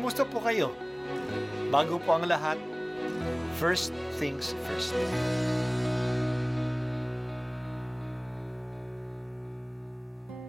Kamusta po kayo? Bago po ang lahat, first things first.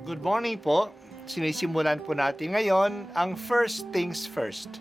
Good morning po. Sinisimulan po natin ngayon ang first things first.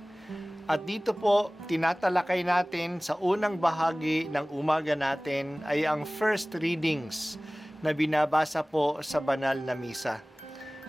At dito po, tinatalakay natin sa unang bahagi ng umaga natin ay ang first readings na binabasa po sa banal na misa.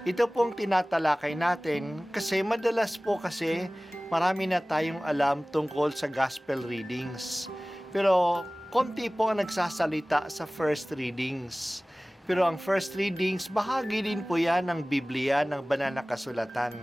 Ito pong tinatalakay natin kasi madalas po kasi marami na tayong alam tungkol sa gospel readings. Pero konti po ang nagsasalita sa first readings. Pero ang first readings, bahagi din po yan ng Biblia, ng banal na kasulatan.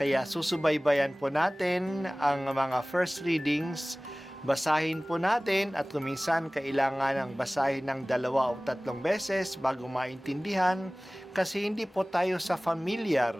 Kaya susubaybayan po natin ang mga first readings, basahin po natin at kuminsan kailangan ng basahin ng dalawa o tatlong beses bago maintindihan kasi hindi po tayo sa familiar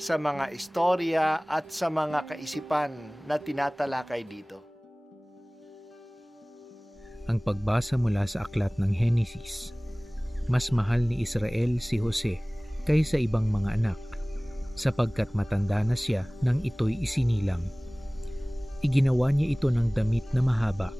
sa mga istorya at sa mga kaisipan na tinatalakay dito. Ang pagbasa mula sa aklat ng Henesis mas mahal ni Israel si Jose kaysa ibang mga anak sapagkat matanda na siya nang ito'y isinilang. Iginawa niya ito ng damit na mahaba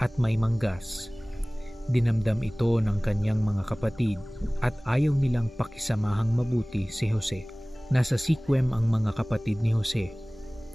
at may manggas. Dinamdam ito ng kanyang mga kapatid at ayaw nilang pakisamahang mabuti si Jose. Nasa Sikwem ang mga kapatid ni Jose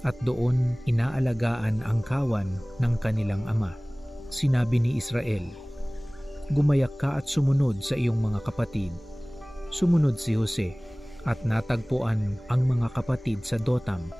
at doon inaalagaan ang kawan ng kanilang ama. Sinabi ni Israel, gumayak ka at sumunod sa iyong mga kapatid. Sumunod si Jose at natagpuan ang mga kapatid sa Dotam.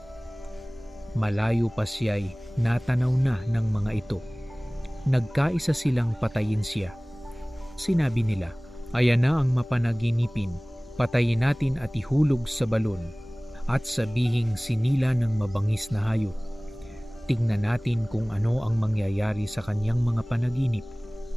Malayo pa siya'y natanaw na ng mga ito. Nagkaisa silang patayin siya. Sinabi nila, Ayan na ang mapanaginipin, patayin natin at ihulog sa balon at sabihing sinila ng mabangis na hayop. Tingnan natin kung ano ang mangyayari sa kanyang mga panaginip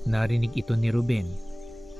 Narinig ito ni Ruben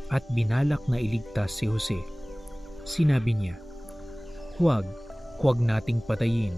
at binalak na iligtas si Jose. Sinabi niya, Huwag, huwag nating patayin,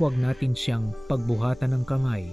huwag natin siyang pagbuhatan ng kamay,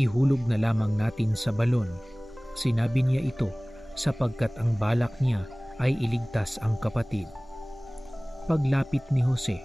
ihulog na lamang natin sa balon. Sinabi niya ito sapagkat ang balak niya ay iligtas ang kapatid. Paglapit ni Jose,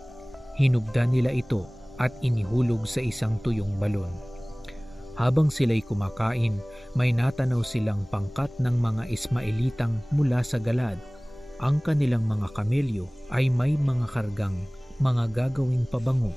hinubda nila ito at inihulog sa isang tuyong balon. Habang sila'y kumakain, may natanaw silang pangkat ng mga Ismaelitang mula sa Galad. Ang kanilang mga kamelyo ay may mga kargang mga gagawing pabango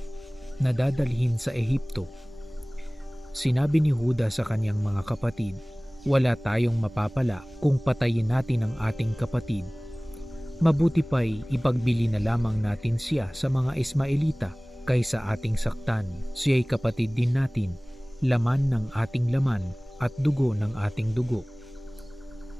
na dadalhin sa Ehipto. Sinabi ni Huda sa kanyang mga kapatid, wala tayong mapapala kung patayin natin ang ating kapatid. Mabuti pa'y ipagbili na lamang natin siya sa mga Ismaelita kaysa ating saktan. Siya'y kapatid din natin laman ng ating laman at dugo ng ating dugo.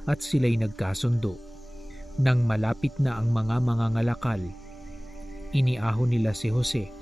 At sila'y nagkasundo. Nang malapit na ang mga mga ngalakal, iniahon nila si Jose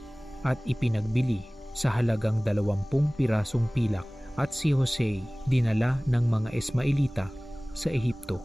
at ipinagbili sa halagang dalawampung pirasong pilak at si Jose dinala ng mga Ismailita sa Ehipto.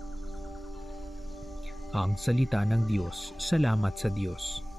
Ang salita ng Diyos, salamat sa Diyos.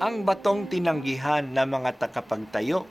ang batong tinanggihan ng mga takapagtayo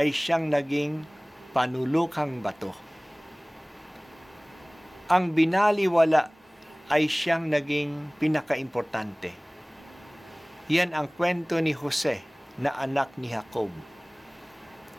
ay siyang naging panulukang bato. Ang binaliwala ay siyang naging pinakaimportante. Yan ang kwento ni Jose na anak ni Jacob.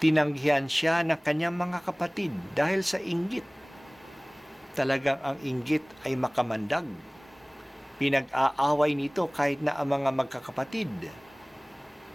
Tinanggihan siya ng kanyang mga kapatid dahil sa inggit. Talagang ang inggit ay makamandag. Pinag-aaway nito kahit na ang mga magkakapatid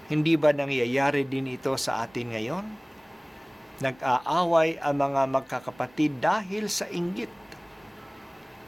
hindi ba nangyayari din ito sa atin ngayon? Nag-aaway ang mga magkakapatid dahil sa inggit.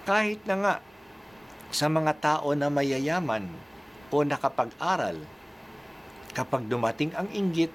Kahit na nga sa mga tao na mayayaman o nakapag-aral, kapag dumating ang inggit,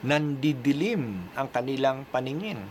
nandidilim ang kanilang paningin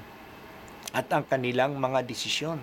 at ang kanilang mga desisyon.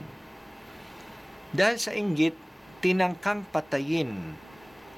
Dahil sa inggit, tinangkang patayin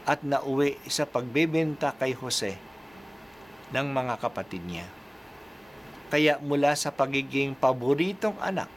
at nauwi sa pagbebenta kay Jose ng mga kapatid niya. Kaya mula sa pagiging paboritong anak,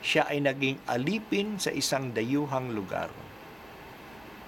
siya ay naging alipin sa isang dayuhang lugar.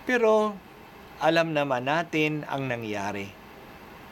Pero alam naman natin ang nangyari.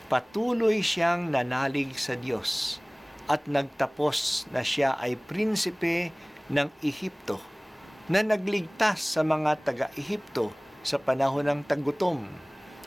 Patuloy siyang nanalig sa Diyos at nagtapos na siya ay prinsipe ng Ehipto na nagligtas sa mga taga-Ehipto sa panahon ng tagutom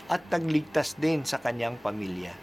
at nagligtas din sa kanyang pamilya.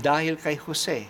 Dahil kay Jose,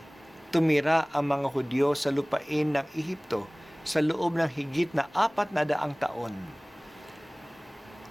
tumira ang mga Hudyo sa lupain ng Ehipto sa loob ng higit na apat na daang taon.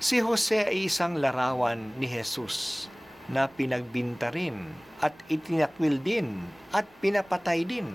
Si Jose ay isang larawan ni Jesus na pinagbinta rin at itinakwil din at pinapatay din.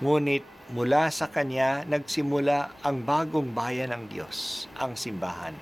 Ngunit mula sa kanya nagsimula ang bagong bayan ng Diyos, ang simbahan.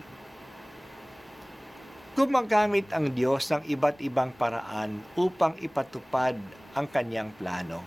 Gumagamit ang Diyos ng iba't ibang paraan upang ipatupad ang kanyang plano.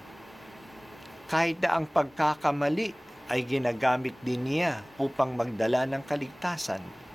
Kahit na ang pagkakamali ay ginagamit din niya upang magdala ng kaligtasan.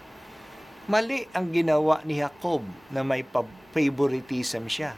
Mali ang ginawa ni Jacob na may favoritism siya.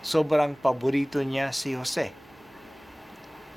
Sobrang paborito niya si Jose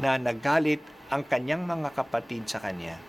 na nagalit ang kanyang mga kapatid sa kanya.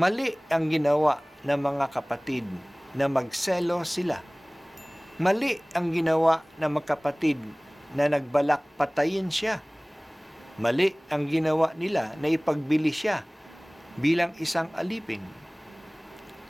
Mali ang ginawa ng mga kapatid na magselo sila. Mali ang ginawa ng magkapatid na nagbalak patayin siya. Mali ang ginawa nila na ipagbili siya bilang isang alipin.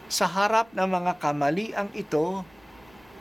Sa harap ng mga kamaliang ito,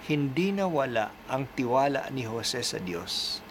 hindi nawala ang tiwala ni Jose sa Diyos.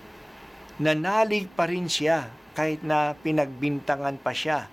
Nanalig pa rin siya kahit na pinagbintangan pa siya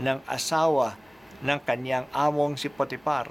ng asawa ng kanyang among si Potiphar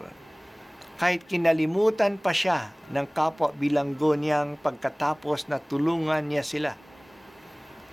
kahit kinalimutan pa siya ng kapwa bilanggo niyang pagkatapos na tulungan niya sila.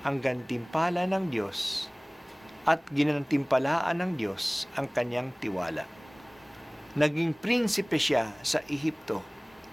Ang gantimpala ng Diyos at ginantimpalaan ng Diyos ang kanyang tiwala. Naging prinsipe siya sa Ehipto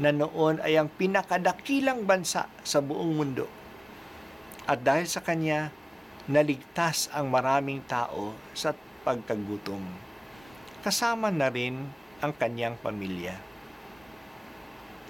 na noon ay ang pinakadakilang bansa sa buong mundo. At dahil sa kanya, naligtas ang maraming tao sa pagkagutom. Kasama na rin ang kanyang pamilya.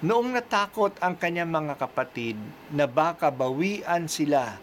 Noong natakot ang kanyang mga kapatid na baka bawian sila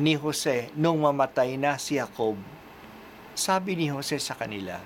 ni Jose nung mamatay na si Jacob, sabi ni Jose sa kanila,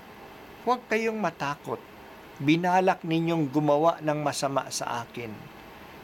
Huwag kayong matakot. Binalak ninyong gumawa ng masama sa akin.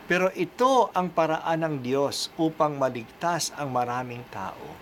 Pero ito ang paraan ng Diyos upang maligtas ang maraming tao.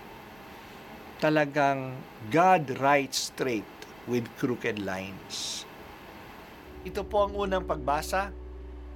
Talagang God writes straight with crooked lines. Ito po ang unang pagbasa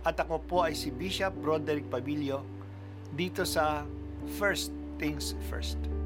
at ako po ay si Bishop Broderick Pabilio dito sa First Things First.